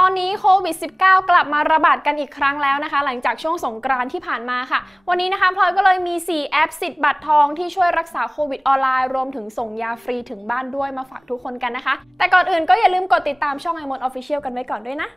ตอนนี้โควิด -19 กลับมาระบาดกันอีกครั้งแล้วนะคะ หลังจากช่วงสงกรานต์ที่ผ่านมาค่ะ วันนี้นะคะพลอยก็เลยมี 4 แอปสิทธิ์บัตรทองที่ช่วยรักษาโควิดออนไลน์ รวมถึงส่งยาฟรีถึงบ้านด้วยมาฝากทุกคนกันนะคะ แต่ก่อนอื่นก็อย่าลืมกดติดตามช่อง iMoD Official กันไว้ก่อนด้วยนะ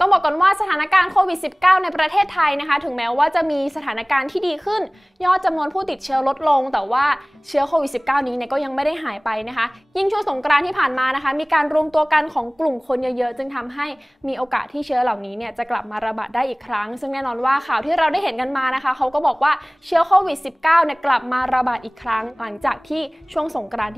ต้องบอกก่อนว่าสถานการณ์โควิด -19 ในประเทศไทยนะคะ ถึงแม้ว่าจะมีสถานการณ์ที่ดีขึ้น ยอดจำนวนผู้ติดเชื้อลดลง แต่ว่าเชื้อโควิด -19 นี้เนี่ยก็ยังไม่ได้หายไปนะคะ ยิ่งช่วงสงกรานต์ที่ผ่านมานะคะ มีการรวมตัวกันของกลุ่มคนเยอะๆ จึงทำให้มีโอกาสที่เชื้อเหล่านี้เนี่ยจะกลับมาระบาดได้อีกครั้ง ซึ่งแน่นอนว่าข่าวที่เราได้เห็นกันมานะคะเขาก็บอกว่าเชื้อโควิด -19 เนี่ยกลับมาระบาดอีกครั้ง หลังจากที่ช่วงสงกรานต์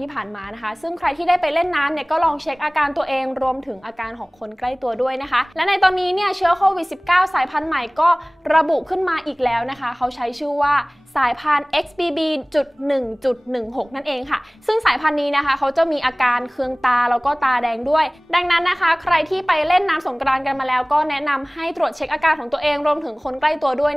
ที่ผ่านมานะคะ ซึ่งใครที่ได้ไปเล่นน้ำเนี่ยก็ลองเช็คอาการตัวเองรวมถึงอาการของคนใกล้ตัวด้วยนะคะ และในตอนอนนี้เนี่ยเชื้อโควิด -19 สายพันธุ์ใหม่ก็ระบุขึ้นมาอีกแล้วนะคะ เขาใช้ชื่อว่าสายพันธุ์ XBB.1.16 นั่นเองค่ะ ซึ่งสายพันธุ์นี้นะคะ เขาจะมีอาการเคืองตาแล้วก็ตาแดงด้วย ดังนั้นนะคะ ใครที่ไปเล่นน้ำสงกรานกันมาแล้ว ก็แนะนำให้ตรวจเช็คอาการของตัวเองรวมถึงคนใกล้ตัวด้วย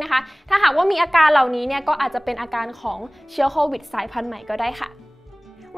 นะคะ ถ้าหากว่ามีอาการเหล่านี้เนี่ยก็อาจจะเป็นอาการของเชื้อโควิด สายพันธุ์ใหม่ก็ได้ค่ะ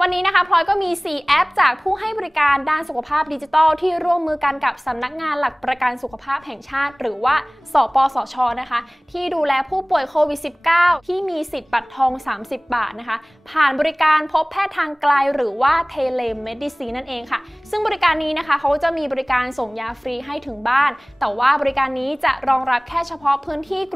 วันนี้นะคะพลอยก็มี 4 แอป จากผู้ให้บริการด้านสุขภาพดิจิทัล ที่ร่วมมือกันกับสำนักงานหลักประกันสุขภาพแห่งชาติ หรือว่า สปสช นะคะ ที่ดูแลผู้ป่วยโควิด -19 ที่มีสิทธิ์บัตรทอง 30 บาทนะคะ ผ่านบริการพบแพทย์ทางไกลหรือว่า telemedicine นั่นเองค่ะ ซึ่งบริการนี้นะคะเขาจะมีบริการส่งยาฟรีให้ถึงบ้าน แต่ว่าบริการนี้จะรองรับแค่เฉพาะพื้นที่ก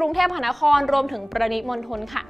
รุงเทพมหานครรวมถึงปริมณฑลค่ะ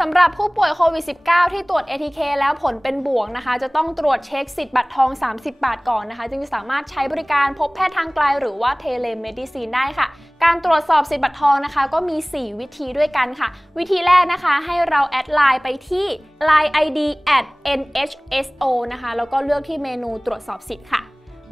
สำหรับผู้ป่วยโควิด -19 ที่ตรวจ ATK แล้วผลเป็นบวกนะคะ จะต้องตรวจเช็คสิทธิ์บัตรทอง 30 บาทก่อนนะคะ จึงสามารถใช้บริการพบแพทย์ทางไกลหรือว่า telemedicine ได้ค่ะ การตรวจสอบสิทธิ์บัตรทองนะคะ ก็มี 4 วิธีด้วยกันค่ะ วิธีแรกนะคะให้เราแอดไลน์ไปที่ line id at nhso นะคะ แล้วก็เลือกที่เมนูตรวจสอบสิทธิ์ค่ะ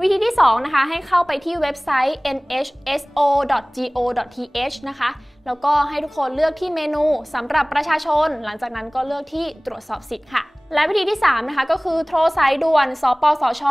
วิธีที่ 2 นะคะ ให้เข้าไปที่เว็บไซต์ nhso.go.th นะคะ แล้วก็ให้ทุกคนเลือกที่เมนูสำหรับประชาชน หลังจากนั้นก็เลือกที่ตรวจสอบสิทธิ์ค่ะ และวิธีที่ 3 นะคะ ก็คือโทรสายด่วน สปสช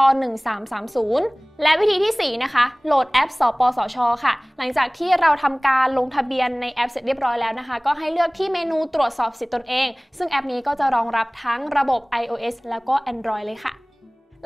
1330 และวิธีที่ 4 นะคะ โหลดแอป สปสช ค่ะ หลังจากที่เราทำการลงทะเบียนในแอปเสร็จเรียบร้อยแล้วนะคะ ก็ให้เลือกที่เมนูตรวจสอบสิทธิ์ตนเอง ซึ่งแอปนี้ก็จะรองรับทั้งระบบ iOS แล้วก็ Android เลยค่ะ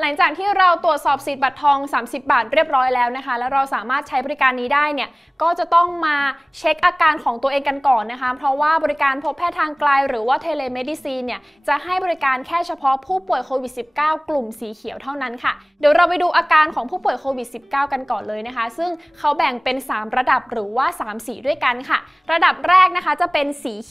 หลังจากที่เราตรวจสอบสิทธิ์บัตรทอง 30 บาทเรียบร้อยแล้วนะคะ แล้วเราสามารถใช้บริการนี้ได้เนี่ย ก็จะต้องมาเช็คอาการของตัวเองกันก่อนนะคะ เพราะว่าบริการพบแพทย์ทางไกลหรือว่า telemedicine เนี่ย จะให้บริการแค่เฉพาะผู้ป่วยโควิด -19 กลุ่มสีเขียวเท่านั้นค่ะ เดี๋ยวเราไปดูอาการของผู้ป่วยโควิด -19 กันก่อนเลยนะคะ ซึ่งเขาแบ่งเป็น 3 ระดับหรือว่า 3 สีด้วยกันค่ะ ระดับแรกนะคะจะเป็นสีเ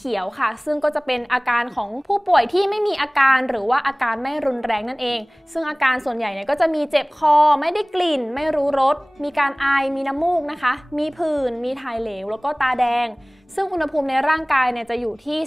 ขียวค่ะ ซึ่งก็จะเป็นอาการของผู้ป่วยที่ไม่มีอาการหรือว่าอาการไม่รุนแรงนั่นเอง ซึ่งอาการส่วนใหญ่เนี่ยก็จะมีเจ็บคอ ไม่ได้กลิ่น ไม่รู้รส มีการไอ มีน้ำมูกนะคะ มีผื่น มีถ่ายเหลว แล้วก็ตาแดง ซึ่งอุณหภูมิในร่างกายเนี่ยจะอยู่ที่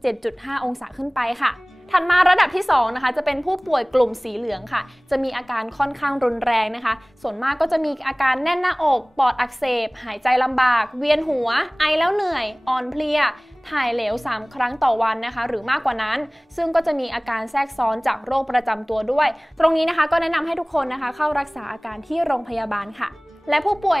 37.5 องศาขึ้นไปค่ะ ถัดมาระดับที่2นะคะจะเป็นผู้ป่วยกลุ่มสีเหลืองค่ะ จะมีอาการค่อนข้างรุนแรงนะคะ ส่วนมากก็จะมีอาการแน่นหน้าอก ปอดอักเสบ หายใจลำบาก เวียนหัว ไอแล้วเหนื่อย อ่อนเพลีย ถ่ายเหลว 3 ครั้งต่อวันนะคะ หรือมากกว่านั้น ซึ่งก็จะมีอาการแทรกซ้อนจากโรคประจำตัวด้วย ตรงนี้นะคะก็แนะนำให้ทุกคนนะคะ เข้ารักษาอาการที่โรงพยาบาลค่ะ และผู้ป่วย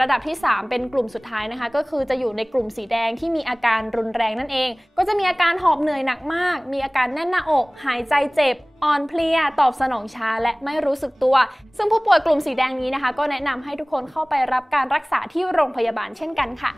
ระดับที่ 3 เป็นกลุ่มสุดท้ายนะคะ ก็คือจะอยู่ในกลุ่มสีแดงที่มีอาการรุนแรงนั่นเอง ก็จะมีอาการหอบเหนื่อยหนักมาก มีอาการแน่นหน้าอก หายใจเจ็บอ่อนเพลีย ตอบสนองช้าและไม่รู้สึกตัว ซึ่งผู้ป่วยกลุ่มสีแดงนี้นะคะ ก็แนะนำให้ทุกคนเข้าไปรับการรักษาที่โรงพยาบาลเช่นกันค่ะ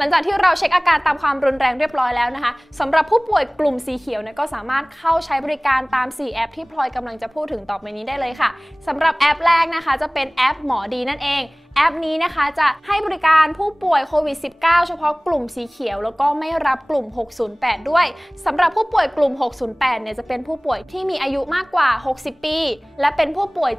หลังจากที่เราเช็คอาการตามความรุนแรงเรียบร้อยแล้วนะคะสำหรับผู้ป่วยกลุ่มสีเขียวเนี่ยก็สามารถเข้าใช้บริการตาม 4 แอป ที่พลอยกำลังจะพูดถึงต่อไปนี้ได้เลยค่ะสำหรับแอปแรกนะคะจะเป็นแอปหมอดีนั่นเองแอปนี้นะคะจะให้บริการผู้ป่วยโควิด -19 เฉพาะกลุ่มสีเขียว แล้วก็ไม่รับกลุ่ม 608 ด้วยสำหรับผู้ป่วยกลุ่ม 608 เนี่ยจะเป็นผู้ป่วยที่มีอายุมากกว่า 60 ปี และเป็นผู้ป่วย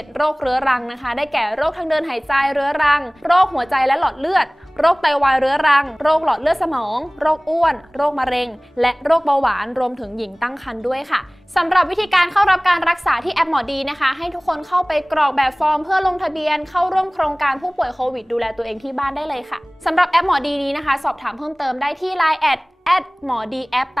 7 โรคเรื้อรังนะคะ ได้แก่โรคทางเดินหายใจเรื้อรัง โรคหัวใจและหลอดเลือด โรคไตวายเรื้อรัง โรคหลอดเลือดสมอง โรคอ้วน โรคมะเร็ง และโรคเบาหวานรวมถึงหญิงตั้งครรภ์ด้วยค่ะสำหรับวิธีการเข้ารับการรักษาที่แอปหมอดีนะคะ ให้ทุกคนเข้าไปกรอกแบบฟอร์ม เพื่อลงทะเบียนเข้าร่วมโครงการผู้ป่วยโควิดดูแลตัวเองที่บ้านได้เลยค่ะสำหรับแอปหมอดีนี้นะคะ สอบถามเพิ่มเติมได้ที่ Line add at หมอดีแอปต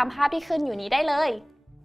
ามภาพที่ขึ้นอยู่นี้ได้เลย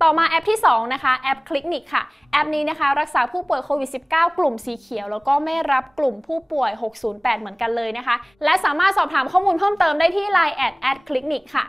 ต่อมาแอปที่ 2 นะคะ แอป Clicknic ค่ะ แอปนี้นะคะ รักษาผู้ป่วยโควิด -19 กลุ่มสีเขียว แล้วก็ไม่รับกลุ่มผู้ป่วย 608 เหมือนกันเลยนะคะ และสามารถสอบถามข้อมูลเพิ่มเติมได้ที่ Line add at Clicknic ค่ะ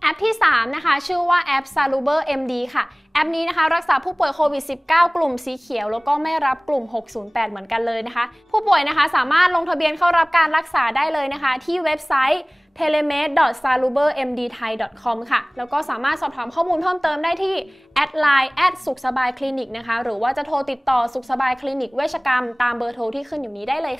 แอปที่ 3 นะคะ ชื่อว่าแอป Saluber MD ค่ะ แอปนี้นะคะ รักษาผู้ป่วยโควิด -19 กลุ่มสีเขียว แล้วก็ไม่รับกลุ่ม 608 เหมือนกันเลยนะคะ ผู้ป่วยนะคะสามารถลงทะเบียนเข้ารับการรักษาได้เลยนะคะ ที่เว็บไซต์ telemed.salubermdthai.com ค่ะ แล้วก็สามารถสอบถามข้อมูลเพิ่มเติมได้ที่ add Line at สุขสบายคลินิกนะคะ หรือว่าจะโทรติดต่อสุขสบายคลินิกเวชกรรม ตามเบอร์โทรที่ขึ้นอยู่นี้ได้เลย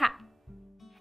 ค่ะ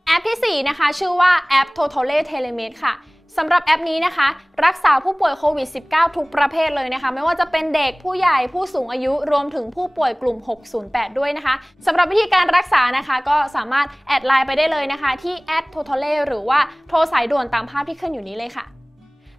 แอปที่ 4 นะคะ ชื่อว่าแอป Totale Telemed ค่ะ สำหรับแอปนี้นะคะ รักษาผู้ป่วยโควิด -19 ทุกประเภทเลยนะคะ ไม่ว่าจะเป็นเด็กผู้ใหญ่ผู้สูงอายุรวมถึงผู้ป่วยกลุ่ม 608 ด้วยนะคะสำหรับวิธีการรักษานะคะ ก็สามารถ add Line ไปได้เลยนะคะ ที่ at Totale หรือว่าโทรสายด่วนตามภาพที่ขึ้นอยู่นี้เลยค่ะ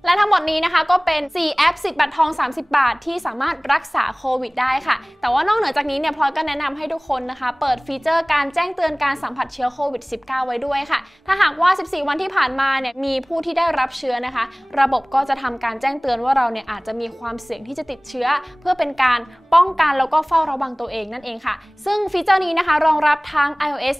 และทั้งหมดนี้นะคะก็เป็น 4 แอปสิทธิ์บัตรทอง 30 บาท ที่สามารถรักษาโควิดได้ค่ะ แต่ว่านอกเหนือจากนี้เนี่ยพลอยก็แนะนำให้ทุกคนนะคะ เปิด feature การแจ้งเตือนการสัมผัสเชื้อโควิด -19 ไว้ด้วยค่ะ ถ้าหากว่า 14 วันที่ผ่านมาเนี่ยมีผู้ที่ได้รับเชื้อนะคะ ระบบก็จะทำการแจ้งเตือนว่าเราเนี่ยอาจจะมีความเสี่ยงที่จะติดเชื้อ เพื่อเป็นการป้องกันแล้วก็เฝ้าระวังตัวเองนั่นเองค่ะ ซึ่งฟีเจอร์นี้นะคะ รองรับทั้ง iOS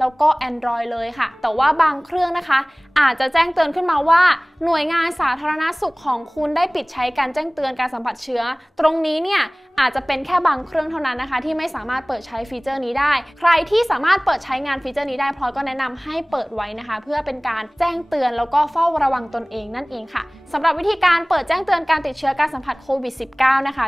แล้วก็ Android เลยค่ะ แต่ว่าบางเครื่องนะคะ อาจจะแจ้งเตือนขึ้นมาว่าหน่วยงานสาธารณสุขของคุณได้ปิดใช้การแจ้งเตือนการสัมผัสเชื้อ ตรงนี้เนี่ยอาจจะเป็นแค่บางเครื่องเท่านั้นนะคะ ที่ไม่สามารถเปิดใช้ฟีเจอร์นี้ได้ ใครที่สามารถเปิดใช้งาน feature นี้ได้พลอยก็แนะนำให้เปิดไว้นะคะ เพื่อเป็นการแจ้งเตือนแล้วก็เฝ้าระวังตนเองนั่นเองค่ะสำหรับวิธีการเปิดแจ้งเตือนการติดเชื้อการสัมผัสโควิด -19 นะคะ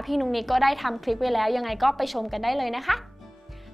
พี่นุ้งนิกก็ได้ทำคลิปไว้แล้วยังไงก็ไปชมกันได้เลยนะคะ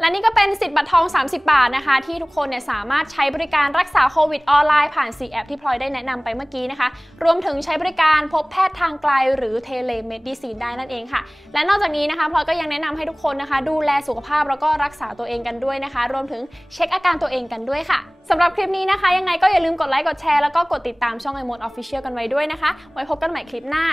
และนี่ก็เป็นสิทธิ์บัตรทอง 30 บาทนะคะ ที่ทุกคนเนี่ยสามารถใช้บริการรักษาโควิดออนไลน์ผ่าน 4 แอปที่พลอยได้แนะนำไปเมื่อกี้นะคะ รวมถึงใช้บริการพบแพทย์ทางไกลหรือ telemedicine ได้นั่นเองค่ะ และนอกจากนี้นะคะพลอยก็ยังแนะนำให้ทุกคนนะคะ ดูแลสุขภาพแล้วก็รักษาตัวเองกันด้วยนะคะ รวมถึงเช็คอาการตัวเองกันด้วยค่ะสำหรับคลิปนี้นะคะ ยังไงก็อย่าลืมกดไลค์กดแชร์แล้วก็กดติดตามช่อง iMoD Official กันไว้ด้วยนะคะ ไว้พบกันใหม่คลิปหน้า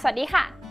สวัสดีค่ะ